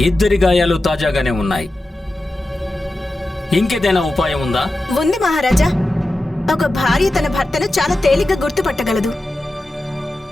ఇద్దరి గాయాలు తాజాగానే ఉన్నాయి. ఇంకేదైనా ఉపాయం ఉందా? ఉంది మహారాజా. ఒక భార్య తన భర్తను చాలా తేలిగ్గా గుర్తుపట్టగలదు.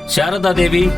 శారదాదేవి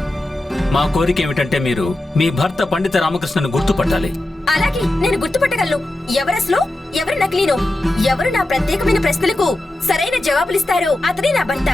మా కోరిక ఏమిటంటే మీరు మీ భర్త పండిత రామకృష్ణను గుర్తుపట్టాలి. అలాగే నేను గుర్తుపట్టగలను. ఎవరసలు ఎవరు నకిలీనో? ఎవరు నా ప్రత్యేకమైన ప్రశ్నలకు సరైన జవాబులిస్తారో అతనే నా భర్త.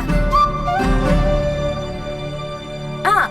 ఆ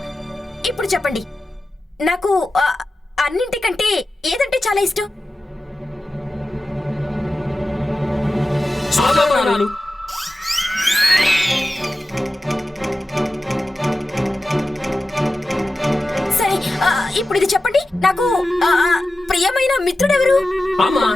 ఇప్పుడు చెప్పండి. నాకు ఆ, అన్నింటికంటే ఏదంటే చాలా ఇష్టం. సరే ఆ, ఇప్పుడు ఇది చెప్పండి. నాకు ఆ, ఆ, ప్రియమైన మిత్రుడెవరు? అమ్మా.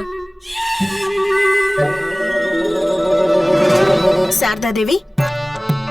శారదాదేవి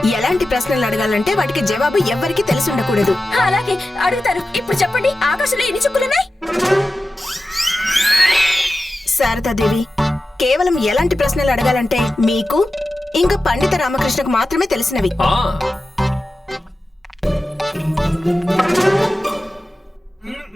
ఎలాంటి ప్రశ్నలు అడగాలంటే వాటికి జవాబు ఎవ్వరికీ తెలిసి ఉండకూడదు. అలాగే. అడుగుతాను. ఇప్పుడు చెప్పండి. ఆకాశంలో ఎన్ని చుక్కులున్నాయి? శారదాదేవి కేవలం ఎలాంటి ప్రశ్నలు అడగాలంటే మీకు ఇంకా పండిత రామకృష్ణకు మాత్రమే తెలిసినవి. ఆ,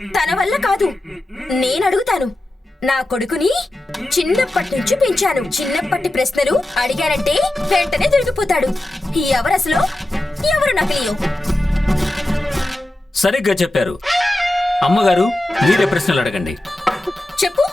తన వల్ల కాదు. నేను అడుగుతాను. నా కొడుకుని చిన్నప్పటి నుంచి పెంచాను. చిన్నప్పటి ప్రశ్నలు అడిగారంటే వెంటనే దొరికిపోతాడు. ఎవరసలు ఎవరు నకిలియో సరిగ్గా చెప్పారు. అమ్మగారు మీరే ప్రశ్నలు అడగండి. చెప్పు.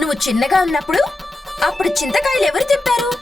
నువ్వు చిన్నగా ఉన్నప్పుడు అప్పుడు చింతకాయలు ఎవరు తిప్పారు?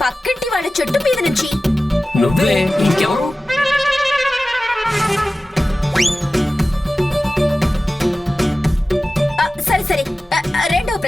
పక్కింటి వాళ్ళ చెట్టు మీద నుంచి. నువ్వే ఇంకెవరు?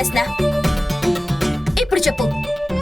ప్రశ్న. ఇప్పుడు చెప్పు.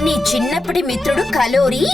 నీ చిన్నప్పటి మిత్రుడు కలోరి?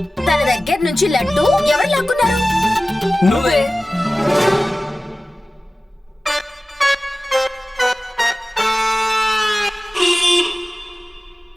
తన దగ్గర నుంచి లడ్డు ఎవరు లాక్కున్నారు? నువ్వే.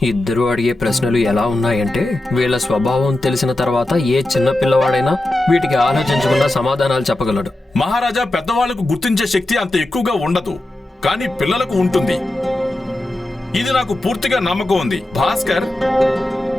ఇద్దరు అడిగే ప్రశ్నలు ఎలా ఉన్నాయంటే వీళ్ళ స్వభావం తెలిసిన తర్వాత ఏ చిన్న పిల్లవాడైనా వీటికి ఆలోచించకుండా సమాధానాలు చెప్పగలడు. మహారాజా పెద్దవాళ్ళకు గుర్తించే శక్తి అంత ఎక్కువగా ఉండదు. కానీ పిల్లలకు ఉంటుంది. ఇది నాకు పూర్తిగా నమ్మకం ఉంది. భాస్కర్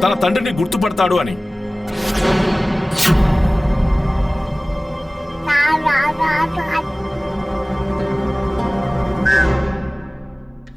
తన తండ్రిని గుర్తుపడతాడు అని.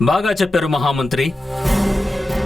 బాగా చెప్పారు మహామంత్రి.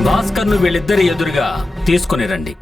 భాస్కర్ను వీళ్ళిద్దరి ఎదురుగా తీసుకుని రండి.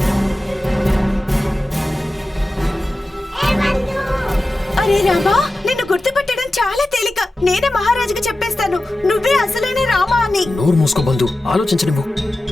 అరే రామా నిన్ను గుర్తుపట్టడం చాలా తేలిక. నేనే మహారాజుకి చెప్పేస్తాను. నువ్వే అసలైన రామా అని. నోరు మూసుకో బంధు. ఆలోచించనివ్వు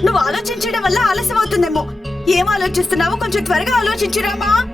నువ్వు. ఆలోచించడం వల్ల ఆలస్యం అవుతుందేమో ఏం ఆలోచిస్తున్నావో కొంచెం త్వరగా ఆలోచించు రామా.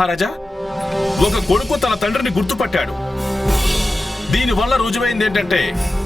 మహారాజా? ఒక కొడుకు తన తండ్రిని గుర్తుపట్టాడు. దీని వల్ల రుజువైంది ఏంటంటే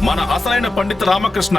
మన అసలైన పండిత రామకృష్ణ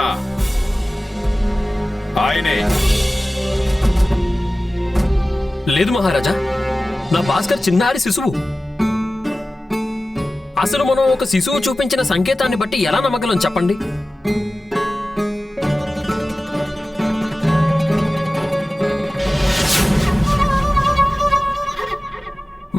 ఆయనే. లేదు మహారాజా నా భాస్కర్ చిన్నారి శిశువు. అసలు మనం ఒక శిశువు చూపించిన సంకేతాన్ని బట్టి ఎలా నమ్మగలం చెప్పండి?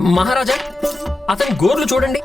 మహారాజా అతని గోర్లు చూడండి.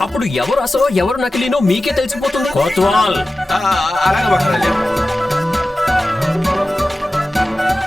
అప్పుడు ఎవరు అసలు ఎవరు నకిలీనో మీకే తెలిసిపోతుంది. కోత్వాల్.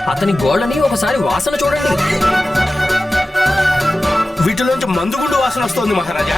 అతని గోళ్ళని ఒకసారి వాసన చూడండి. వీటిలోంచి మందుగుండు వాసన వస్తోంది మహారాజా.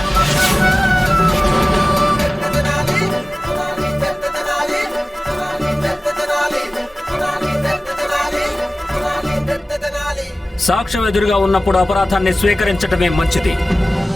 సాక్ష్యం ఎదురుగా ఉన్నప్పుడు అపరాధాన్ని స్వీకరించటమే మంచిది.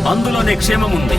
అందులోనే క్షేమం ఉంది.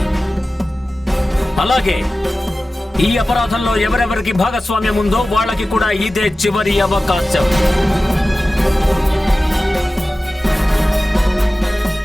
అలాగే ఈ అపరాధంలో ఎవరెవరికి భాగస్వామ్యం ఉందో వాళ్ళకి కూడా ఇదే చివరి అవకాశం.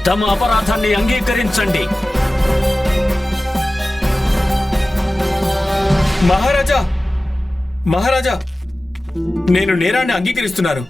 తమ అపరాధాన్ని అంగీకరించండి. మహారాజా! మహారాజా! నేను నేరాన్ని అంగీకరిస్తున్నాను.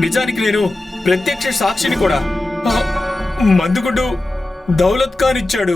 నిజానికి నేను ప్రత్యక్ష సాక్షిని కూడా. మందుగుడ్డు దౌలత్ ఖాన్ ఇచ్చాడు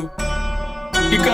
ఇక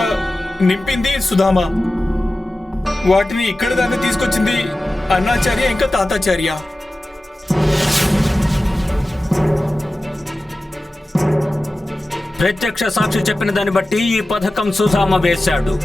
నింపింది సుధామ. వాటిని ఇక్కడ దాకా తీసుకొచ్చింది అన్నాచార్య ఇంకా తాతాచార్య. ప్రత్యక్ష సాక్షి చెప్పిన దాన్ని బట్టి ఈ పథకం సుధామ వేశాడు.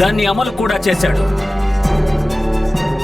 దాన్ని అమలు కూడా చేశాడు.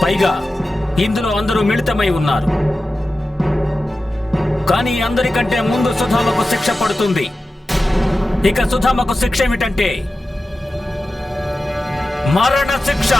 పైగా ఇందులో అందరూ మిళితమై ఉన్నారు. కానీ అందరికంటే ముందు సుధామకు శిక్ష పడుతుంది. ఇక సుధామకు శిక్ష ఏమిటంటే మరణ శిక్ష.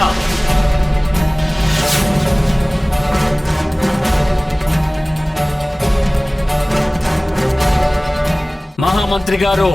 మహామంత్రి గారు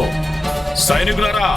సైనికులారా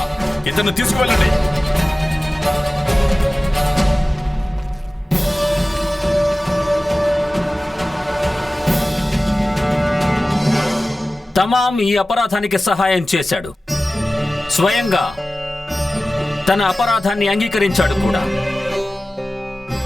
ఇతను తీసుకువెళ్ళండి. తమాం ఈ అపరాధానికి సహాయం చేశాడు. స్వయంగా తన అపరాధాన్ని అంగీకరించాడు కూడా.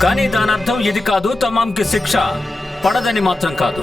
కానీ దాని అర్థం ఇది కాదు తమాంకి శిక్ష పడదని మాత్రం కాదు.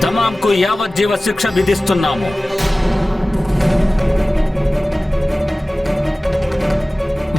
తమాంకు యావజ్జీవ శిక్ష విధిస్తున్నాము.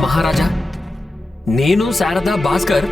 మహారాజా నేను శారదా భాస్కర్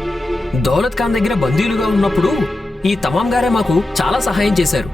దౌలత్ ఖాన్ దగ్గర బందీలుగా ఉన్నప్పుడు ఈ తమాం గారే మాకు చాలా సహాయం చేశారు.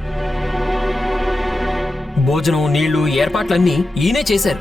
భోజనం నీళ్ళు ఏర్పాట్లన్నీ ఈయనే చేశారు.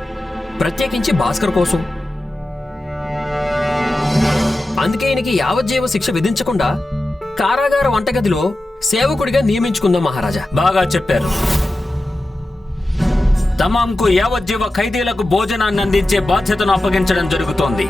ప్రత్యేకించి భాస్కర్ కోసం. అందుకే ఈయనకి యావజ్జీవ శిక్ష విధించకుండా కారాగార వంటగదిలో సేవకుడిగా నియమించుకుందాం మహారాజా. బాగా చెప్పారు. తమాంకు యావజ్జీవ ఖైదీలకు భోజనాన్ని అందించే బాధ్యతను అప్పగించడం జరుగుతోంది.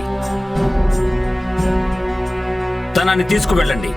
తనని తీసుకువెళ్ళండి.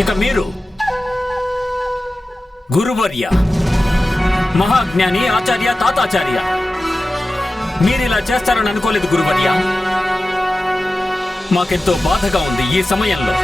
ఇక మీరు గురువర్య మహాజ్ఞాని ఆచార్య తాతాచార్య. మీరిలా చేస్తారని అనుకోలేదు గురువర్య. మాకెంతో బాధగా ఉంది ఈ సమయంలో.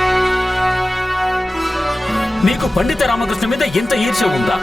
మీకు పండిత రామకృష్ణ మీద ఎంత ఈర్ష్య ఉందా?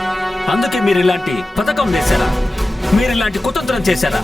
అందుకే మీరు ఇలాంటి పథకం వేశారా? మీరు ఇలాంటి కుతంత్రం చేశారా?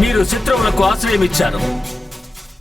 మీరు శత్రువులకు ఆశ్రయం ఇచ్చారు.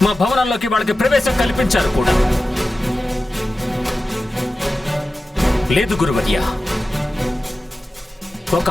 మా భవనంలోకి వాళ్ళకి ప్రవేశం కల్పించారు కూడా. లేదు గురువర్య ఒక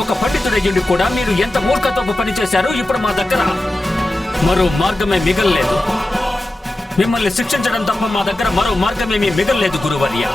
ఒక పండితుడయ్యుండి కూడా మీరు ఎంత మూర్ఖతోపు పని చేశారో ఇప్పుడు మా దగ్గర మరో మార్గమే మిగల్లేదు. మిమ్మల్ని శిక్షించడం తప్ప మా దగ్గర మరో మార్గమేమీ మిగల్లేదు గురువర్య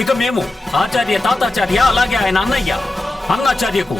ఇక మేము ఆచార్య తాతాచార్య అలాగే ఆయన అన్నయ్య అన్నాచార్యకు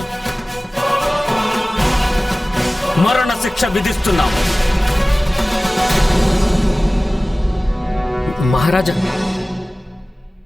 మరణ శిక్ష విధిస్తున్నాము. మహారాజా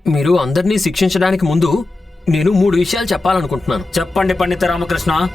మీరు అందరినీ శిక్షించడానికి ముందు నేను మూడు విషయాలు చెప్పాలనుకుంటున్నాను. చెప్పండి పండిత రామకృష్ణ.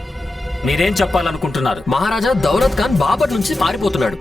మీరేం చెప్పాలనుకుంటున్నారు? మహారాజా దౌలత్ ఖాన్ బాబర్ నుంచి పారిపోతున్నాడు.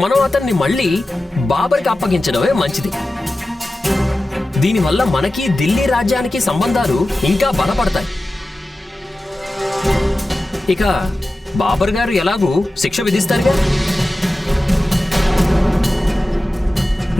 మనం అతన్ని మళ్ళీ బాబర్కి అప్పగించడమే మంచిది. దీనివల్ల మనకి ఢిల్లీ రాజ్యానికి సంబంధాలు ఇంకా బలపడతాయి. ఇక బాబర్ గారు ఎలాగూ శిక్ష విధిస్తారుగా?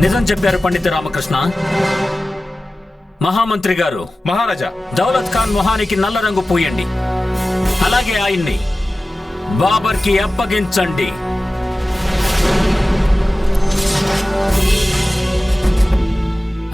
నిజం చెప్పారు పండిత రామకృష్ణ. మహామంత్రి గారు మహారాజా. దౌలత్ ఖాన్ మొహానికి నల్ల రంగు పూయండి. అలాగే ఆయన్ని బాబర్కి అప్పగించండి.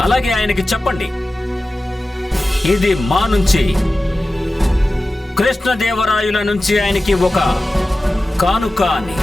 అలాగే ఆయనకి చెప్పండి. ఇది మా నుంచి కృష్ణదేవరాయుల నుంచి ఆయనకి ఒక కానుక అని.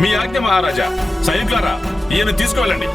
మీ ఆజ్ఞ మహారాజా. సైనికులారా ఈయన తీసుకువెళ్ళండి.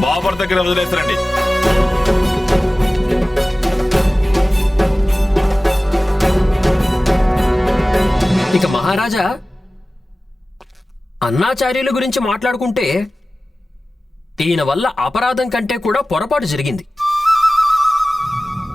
బాబర్ దగ్గర వదిలేస్తారండి ఇక మహారాజా అన్నాచార్యుల గురించి మాట్లాడుకుంటే ఈయన వల్ల అపరాధం కంటే కూడా పొరపాటు జరిగింది.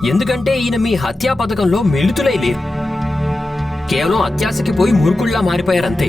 ఎందుకంటే ఈయన మీ హత్యా పథకంలో మెలుతులై లేరు. కేవలం అత్యాశకి పోయి మురుకుళ్ళా మారిపోయారంతే.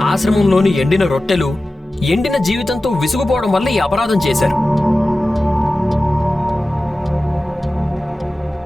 ఆశ్రమంలోని ఎండిన రొట్టెలు ఎండిన జీవితంతో విసుగుపోవడం వల్ల ఈ అపరాధం చేశారు.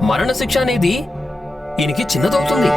మరణశిక్ష అనేది ఈయనకి చిన్నదవుతుంది.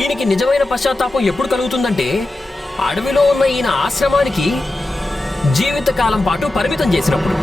ఈయనకి నిజమైన పశ్చాత్తాపం ఎప్పుడు కలుగుతుందంటే అడవిలో ఉన్న ఈయన ఆశ్రమానికి జీవితకాలం పాటు పరిమితం చేసినప్పుడు.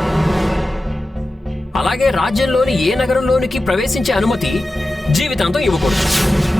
అలాగే రాజ్యంలోని ఏ నగరంలోనికి ప్రవేశించే అనుమతి జీవితాంతం ఇవ్వకూడదు.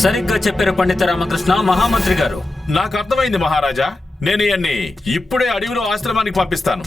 సరిగ్గా చెప్పారు పండిత రామకృష్ణ మహామంత్రి గారు. నాకు అర్థమైంది మహారాజా. నేను ఇవన్నీ ఇప్పుడే అడవిలో ఆశ్రమానికి పంపిస్తాను.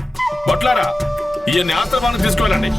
బొట్లారా ఇవన్నీ ఆశ్రమానికి తీసుకువెళ్ళండి.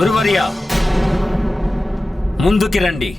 గురువర్య ముందుకి రండి.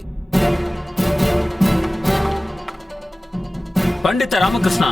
పండిత రామకృష్ణ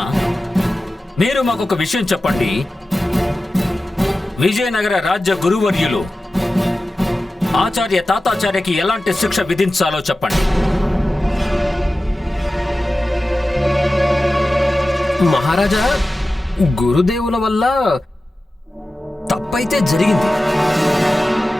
మీరు మాకు ఒక విషయం చెప్పండి. విజయనగర రాజ్య గురువర్యులు. ఆచార్య తాతాచార్యకి ఎలాంటి శిక్ష విధించాలో చెప్పండి. మహారాజా గురుదేవుల వల్ల తప్పైతే జరిగింది.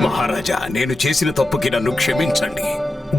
మహారాజా నేను చేసిన తప్పుకి నన్ను క్షమించండి.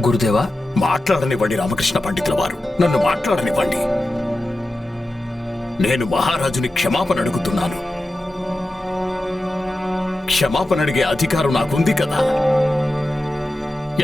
గురుదేవా? మాట్లాడనివ్వండి రామకృష్ణ పండితుల వారు. నన్ను మాట్లాడనివ్వండి. నేను మహారాజుని క్షమాపణ అడుగుతున్నాను. క్షమాపణ అడిగే అధికారం నాకుంది కదా.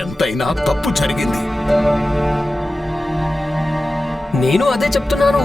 ఎంతైనా తప్పు జరిగింది. నేను అదే చెప్తున్నాను.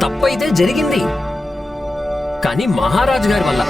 తప్పైతే జరిగింది. కానీ మహారాజు గారి వల్ల.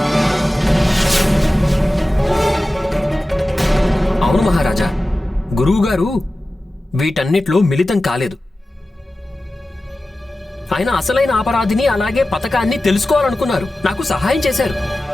అవును మహారాజా గురువుగారు వీటన్నిట్లో మిళితం కాలేదు. ఆయన అసలైన అపరాధిని అలాగే పథకాన్ని తెలుసుకోవాలనుకున్నారు. నాకు సహాయం చేశారు.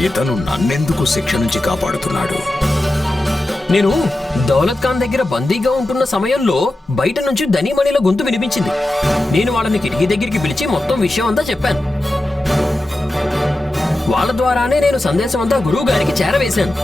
ఇతను నన్నెందుకు శిక్ష నుంచి కాపాడుతున్నాడు? నేను దౌలత్ ఖాన్ దగ్గర బందీగా ఉంటున్న సమయంలో బయట నుంచి ధనీమణిల గొంతు వినిపించింది. నేను వాళ్ళని కిటికీ దగ్గరికి పిలిచి మొత్తం విషయం అంతా చెప్పాను. వాళ్ళ ద్వారానే నేను సందేశం అంతా గురువు గారికి చేరవేశాను.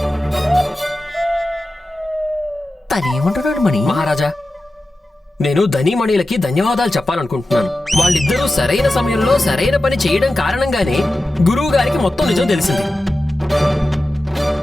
తనేమంటున్నాడు మణి? మహారాజా నేను ధనీమణిలకి ధన్యవాదాలు చెప్పాలనుకుంటున్నాను. వాళ్ళిద్దరూ సరైన సమయంలో సరైన పని చేయడం కారణంగానే గురువు గారికి మొత్తం నిజం తెలిసింది.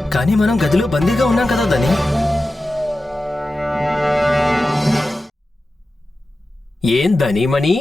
కానీ మనం గదిలో బందీగా ఉన్నాం కదా దని ఏం ధనీమణి?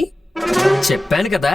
చెప్పాను కదా.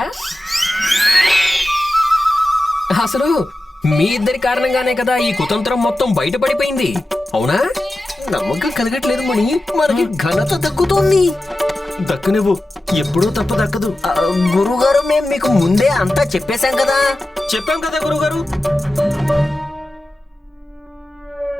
అసలు మీ ఇద్దరి కారణంగానే కదా ఈ కుతంత్రం మొత్తం బయటపడిపోయింది. అవునా? నమ్మకం కలగట్లేదు మణి. మనకి ఘనత దక్కుతోంది. దక్కనివ్వు. ఎప్పుడూ తప్పు దక్కదు. ఆ, గురువుగారు మేము మీకు ముందే అంతా చెప్పేశాం కదా. చెప్పాం కదా గురుగారు.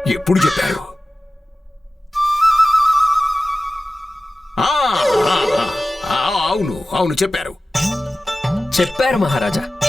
ఎప్పుడు చెప్పారు? అవును అవును చెప్పారు. చెప్పారు మహారాజా.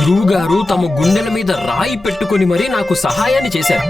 గురువు గారు తమ గుండెల మీద రాయి పెట్టుకొని మరీ నాకు సహాయాన్ని చేశారు.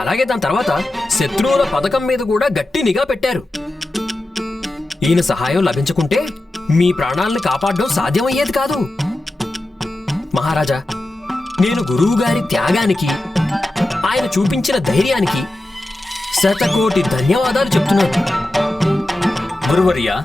అలాగే దాని తర్వాత శత్రువుల పథకం మీద కూడా గట్టి నిఘా పెట్టారు. ఈయన సహాయం లభించకుంటే మీ ప్రాణాలను కాపాడడం సాధ్యమయ్యేది కాదు. మహారాజా నేను గురువు గారి త్యాగానికి ఆయన చూపించిన ధైర్యానికి శతకోటి ధన్యవాదాలు చెప్తున్నాను. గురువర్యా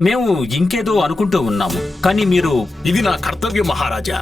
మేము ఇంకేదో అనుకుంటూ ఉన్నాము. కానీ మీరు ఇది నా కర్తవ్యం మహారాజా.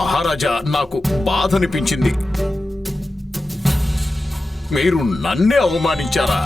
మహారాజా నాకు బాధ అనిపించింది మీరు నన్నే అవమానించారా?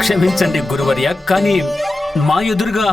క్షమించండి గురువర్య కానీ మా ఎదురుగా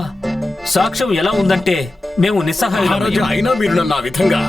సాక్ష్యం ఎలా ఉందంటే మేము నిస్సహాయం అయినా మీరు నన్ను ఆ విధంగా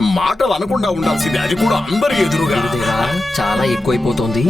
మాటలు అనకుండా ఉండాల్సింది. అది కూడా అందరి ఎదురుగా. గురుదేవా చాలా ఎక్కువైపోతోంది.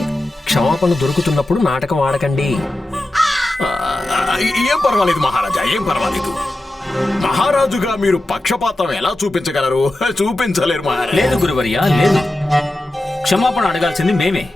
క్షమాపణ దొరుకుతున్నప్పుడు నాటకం ఆడకండి. ఆ, ఏం పర్వాలేదు మహారాజా ఏం పర్వాలేదు. మహారాజుగా మీరు పక్షపాతం ఎలా చూపించగలరు? చూపించలేరు మహారాజా. లేదు గురువర్య లేదు. క్షమాపణ అడగాల్సింది మేమే.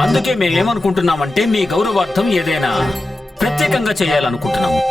అందుకే మేమేమనుకుంటున్నామంటే మీ గౌరవార్థం ఏదైనా ప్రత్యేకంగా చేయాలనుకుంటున్నాము.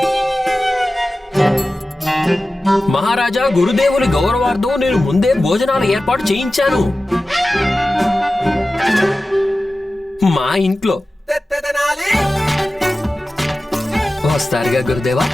మహారాజా గురుదేవుని గౌరవార్థం నేను ముందే భోజనాలు ఏర్పాటు చేయించాను. మా ఇంట్లో. వస్తారుగా గురుదేవా.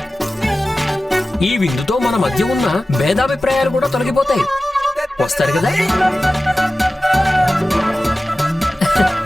ఈ విందుతో మన మధ్య ఉన్న భేదాభిప్రాయాలు కూడా తొలగిపోతాయి. వస్తారు కదా?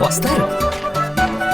వస్తారు.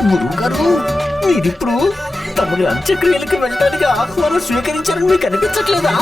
గురువు గారు మీరిప్పుడు తమరి అంత్యక్రియలకు వెళ్ళడానికి ఆహ్వానం స్వీకరించారని మీకు అనిపించట్లేదా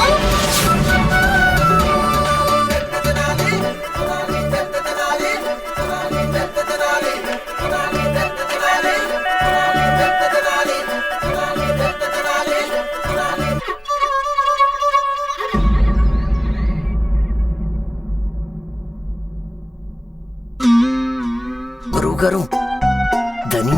గురువు గారు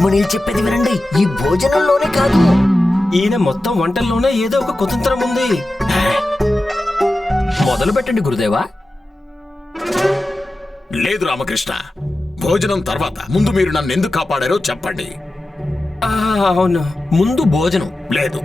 ధనిమణిలు చెప్పేది వినండి. ఈ భోజనంలోనే కాదు. ఈయన మొత్తం వంటల్లోనే ఏదో ఒక కుతంత్రం ఉంది. మొదలు పెట్టండి గురుదేవా. లేదు రామకృష్ణ భోజనం తర్వాత ముందు మీరు నన్ను ఎందుకు కాపాడారో చెప్పండి. ఆ, అవును. ముందు భోజనం. లేదు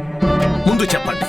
ముందు చెప్పండి.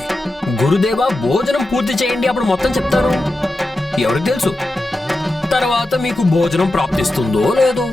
గురుదేవా భోజనం పూర్తి చేయండి అప్పుడు మొత్తం చెప్తారు ఎవరికి తెలుసు? తర్వాత మీకు భోజనం ప్రాప్తిస్తుందో లేదో.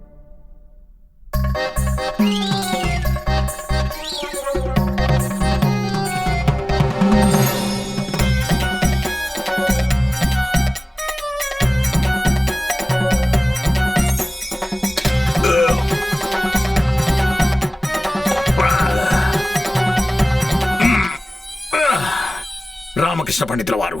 రామకృష్ణ పండితుల వారు.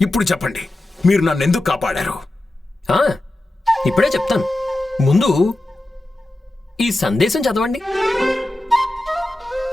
ఇప్పుడు చెప్పండి మీరు నన్ను ఎందుకు కాపాడారు? ఆ, ఇప్పుడే చెప్తాను. ముందు ఈ సందేశం చదవండి.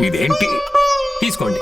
ఇదేంటి? తీసుకోండి.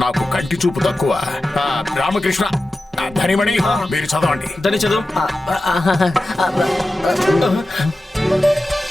నాకు కంటి చూపు తక్కువ. ఆ, రామకృష్ణ. ధనిమణి మీరు చదవండి. దాన్ని చదువు.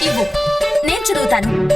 ఇవ్వు. నేను చదువుతాను.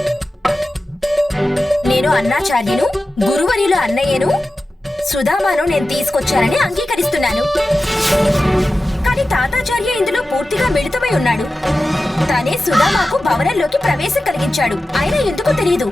నేను అన్నాచార్యును గురువరిల అన్నయ్యను సుధామాను నేను తీసుకొచ్చానని అంగీకరిస్తున్నాను. తాతాచార్య ఇందులో పూర్తిగా మిళితమై ఉన్నాడు. తనే సుధామాకు భవనంలోకి ప్రవేశం కలిగించాడు. ఆయన ఎందుకో తెలియదు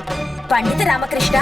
పండిత రామకృష్ణ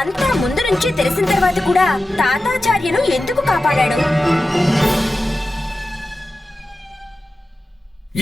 అంతా ముందు నుంచి తెలిసిన తర్వాత కూడా తాతాచార్యను ఎందుకు కాపాడాడు?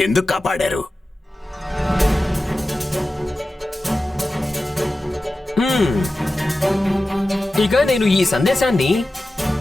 ఎందుకు కాపాడారు. ఇక నేను ఈ సందేశాన్ని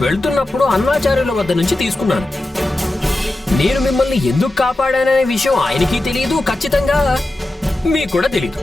వెళ్తున్నప్పుడు అన్నాచార్యుల వద్ద నుంచి తీసుకున్నాను. నేను మిమ్మల్ని ఎందుకు కాపాడాననే విషయం ఆయనకి తెలియదు ఖచ్చితంగా మీకు కూడా తెలియదు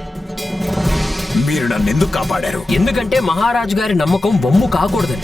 మీరు నన్ను ఎందుకు కాపాడారు? ఎందుకంటే మహారాజు గారి నమ్మకం బొమ్ము కాకూడదని.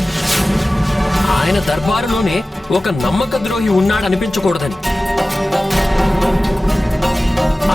ఆయన దర్బారులోనే ఒక నమ్మక ద్రోహి ఉన్నాడనిపించకూడదని.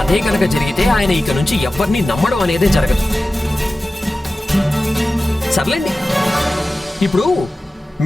అదే కనుక జరిగితే ఆయన ఇక నుంచి ఎవరిని నమ్మడం అనేదే జరగదు. సర్లేండి. ఇప్పుడు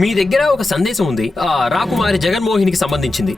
మీ దగ్గర ఒక సందేశం ఉంది. ఆ రాకుమారి జగన్మోహినికి సంబంధించింది.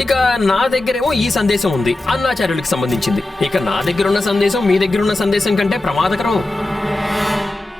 ఇక నా దగ్గరేమో ఈ సందేశం ఉంది. అన్నాచార్యులకు సంబంధించింది. ఇక నా దగ్గర ఉన్న సందేశం మీ దగ్గర ఉన్న సందేశం కంటే ప్రమాదకరం.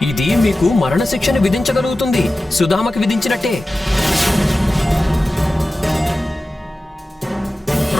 ఇది మీకు మరణశిక్షను విధించగలుగుతుంది. సుధామకి విధించినట్టే.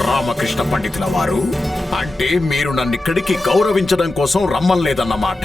రామకృష్ణ పండితుల వారు అంటే మీరు నన్ను ఇక్కడికి గౌరవించడం కోసం రమ్మలేదన్నమాట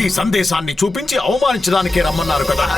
ఈ సందేశాన్ని చూపించి అవమానించడానికే రమ్మన్నారు కదా.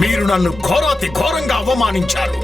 మీరు నన్ను ఘోరాతి ఘోరంగా అవమానించారు.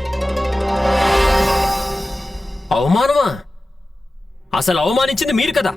అవమానమా? అసలు అవమానించింది మీరు కదా.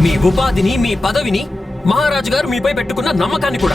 మీ ఉపాధిని మీ పదవిని మహారాజు గారు మీపై పెట్టుకున్న నమ్మకాన్ని కూడా.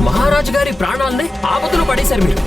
మహారాజు గారి ప్రాణాల్ని ఆపదలో పడేశారు మీరు.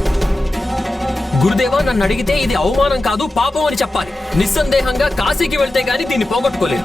గురుదేవా నన్ను అడిగితే ఇది అవమానం కాదు పాపం అని చెప్పాలి. నిస్సందేహంగా కాశీకి వెళ్తే గాని దీన్ని పోగొట్టుకోలేదు.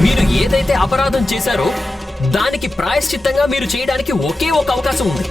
మీరు ఏదైతే అపరాధం చేశారో దానికి ప్రాయశ్చిత్తంగా మీరు చేయడానికి ఒకే ఒక అవకాశం ఉంది.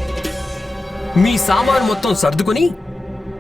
మీ సామాను మొత్తం సర్దుకుని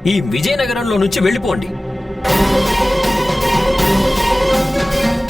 ఈ విజయనగరంలో నుంచి వెళ్ళిపోండి.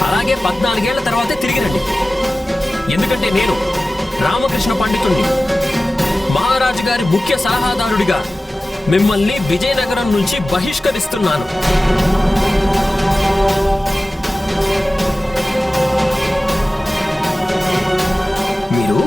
అలాగే పద్నాలుగేళ్ళ తర్వాతే తిరిగి రండి ఎందుకంటే నేను రామకృష్ణ పండితుణ్ణి. మహారాజు గారి ముఖ్య సలహాదారుడిగా మిమ్మల్ని విజయనగరం నుంచి బహిష్కరిస్తున్నాను. మీరు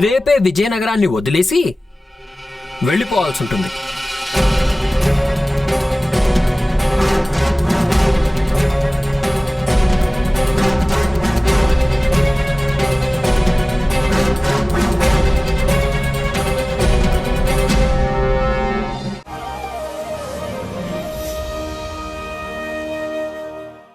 రేపే విజయనగరాన్ని వదిలేసి వెళ్ళిపోవాల్సి ఉంటుంది.